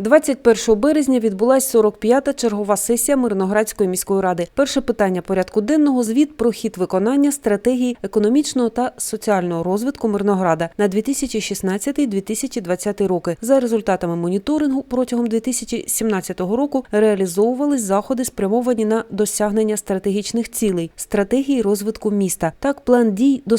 21 березня відбулась 45-та чергова сесія Мирноградської міської ради. Перше питання порядку денного звіт про хід виконання стратегії економічного та соціального розвитку Мирнограда на 2016-2020 роки. За результатами моніторингу протягом 2017 року реалізовувались заходи, спрямовані на досягнення стратегічних цілей стратегії розвитку міста. Так, план дій до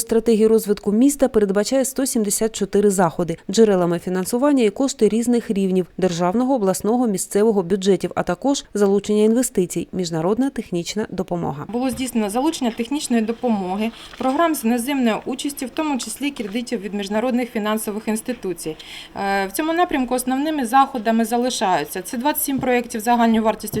стратегії розвитку міста передбачає 174 заходи, джерелами фінансування і кошти різних рівнів державного, обласного, місцевого бюджетів, а також залучення інвестицій, міжнародна технічна допомога. Було здійснено залучення технічної допомоги, програм з іноземної участі, в тому числі кредитів від міжнародних фінансових інституцій. Е, В цьому напрямку основними заходами залишаються це 27 проєктів загальною вартістю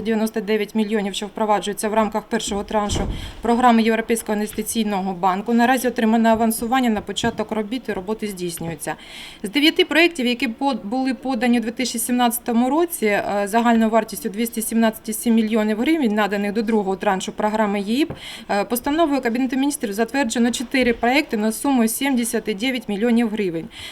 99 мільйонів, що впроваджуються в рамках першого траншу програми Європейського інвестиційного банку. Наразі отримано авансування на початок робіт і роботи здійснюються. З дев'яти проєктів, які були подані у 2017 році, е, загальною вартістю 217,7 мільйонів гривень, наданих до другого траншу програми ЄІП, е, постановою Кабінету міністрів затверджено 4 проєкти на суму 79 мільйонів гривень.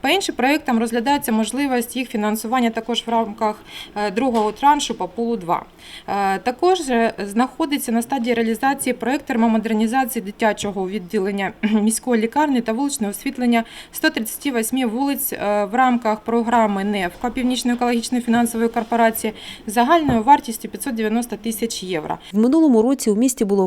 По іншим проєктам розглядається можливість їх фінансування також в рамках е, другого траншу по пулу 2. Е, Також знаходиться на стадії реалізації проєкт термомодернізації дитячого відділення міської лікарні та вуличного освітлення 138 вулиць в рамках програми НЕФКА Північної екологічної фінансової корпорації загальною вартістю 590 тисяч євро. В минулому році у місті було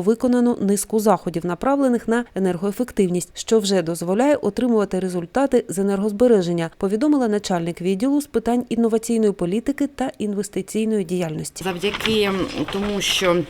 виконано низку заходів, направлених на енергоефективність, що вже дозволяє отримувати результати з енергозбереження. Повідомила начальник відділу з питань інноваційної політики та інвестиційної діяльності. Завдяки тому, що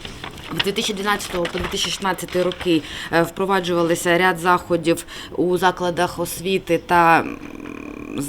з 2012 по 2016 роки е, впроваджувалися ряд заходів у закладах освіти та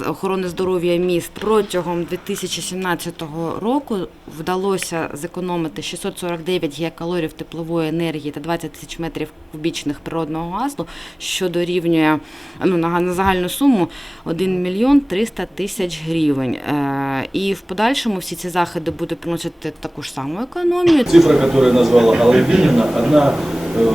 охорони здоров'я міст протягом 2017 року вдалося зекономити 649 гігакалорів теплової енергії та 20 тисяч метрів кубічних природного газу, що дорівнює ну, на загальну суму 1 мільйон 300 тисяч гривень. Е, І в подальшому всі ці заходи будуть приносити таку ж саму економію. Цифра, которую назвала Алла Евгеньевна, она э,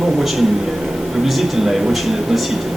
ну, очень приблизительная и очень относительная.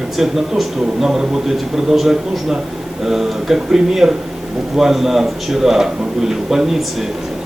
Акцент на то, что нам работать и продолжать нужно. Э, Как пример, буквально вчера мы были в больнице,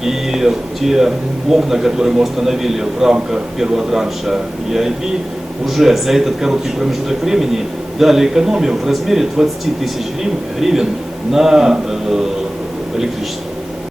и те окна, которые мы установили в рамках первого транша EIB, уже за этот короткий промежуток времени дали экономию в размере 20 тысяч грив- гривен на э, электричество.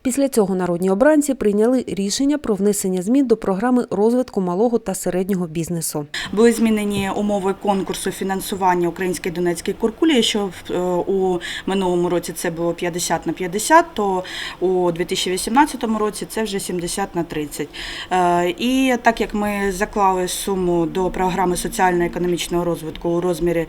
Після цього народні обранці прийняли рішення про внесення змін до програми розвитку малого та середнього бізнесу. Були змінені умови конкурсу фінансування Української Донецької Куркулії, що е, у минулому році це було 50 на 50, то у 2018 році це вже 70 на 30. Е, І так як ми заклали суму до програми соціально-економічного розвитку у розмірі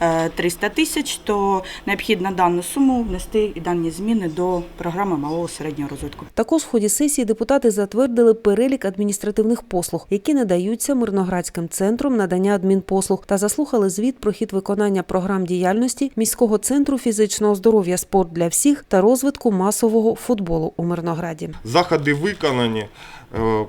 е, 300 тисяч, то необхідно дану суму внести і дані зміни до програми малого середнього розвитку. Також в ході сесії депутати затвердили перелік адміністративних послуг, які надаються Мирноградським центром надання адмінпослуг, та заслухали звіт про хід виконання програм діяльності міського центру фізичного здоров'я спорт для всіх та розвитку масового футболу у Мирнограді. Заходи виконані. Е,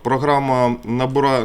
Програма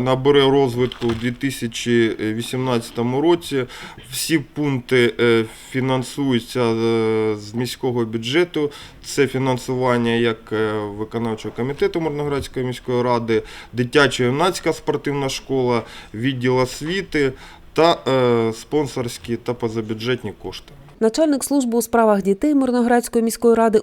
набере розвитку у 2018 році. Всі пункти е, фінансуються е, з міського бюджету. Це фінансування як е, виконавчого комітету Мирноградської міської ради, дитяча юнацька спортивна школа, відділ освіти та е, спонсорські та позабюджетні кошти. Начальник служби у справах дітей Мирноградської міської ради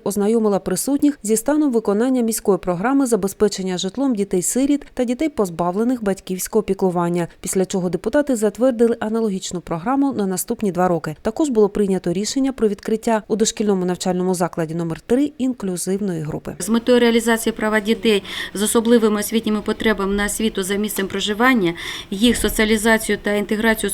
ознайомила присутніх зі станом виконання міської програми забезпечення житлом дітей-сиріт та дітей, позбавлених батьківського піклування. Після чого депутати затвердили аналогічну програму на наступні два роки. Також було прийнято рішення про відкриття у дошкільному навчальному закладі номер 3 інклюзивної групи. З метою реалізації права дітей з особливими освітніми потребами на освіту за місцем проживання, їх соціалізацію та інтеграцію у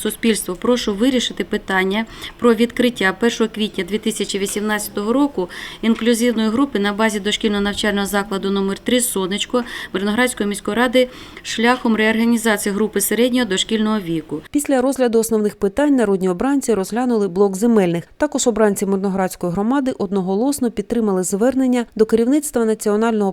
суспільство прошу вирішити питання про відкриття 1 квітня 2018 року інклюзивної групи на базі дошкільного навчального закладу номер 3 Сонечко Мирноградської міської ради шляхом реорганізації групи середнього дошкільного віку. Після розгляду основних питань народні обранці розглянули блок земельних. Також обранці Мирноградської громади одноголосно підтримали звернення до керівництва національного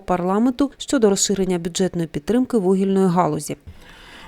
парламенту щодо розширення бюджетної підтримки вугільної галузі.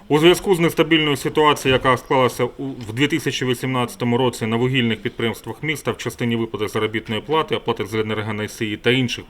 У зв'язку з нестабільною ситуацією, яка склалася у- в 2018 році на вугільних підприємствах міста в частині виплати заробітної плати, оплати за енергоносії та інших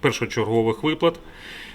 першочергових виплат,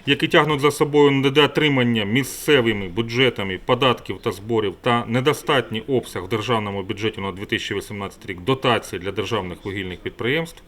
які тягнуть за собою недоотримання місцевими бюджетами податків та зборів та недостатній обсяг в державному бюджеті на 2018 рік дотацій для державних вугільних підприємств,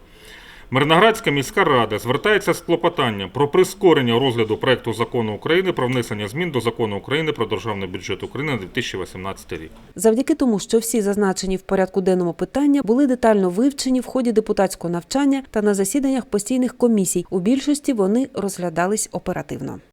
Мирноградська міська рада звертається з клопотанням про прискорення розгляду проекту закону України про внесення змін до закону України про державний бюджет України на 2018 рік. Завдяки тому, що всі зазначені в порядку денному питання були детально вивчені в ході депутатського навчання та на засіданнях постійних комісій. У більшості вони розглядались оперативно.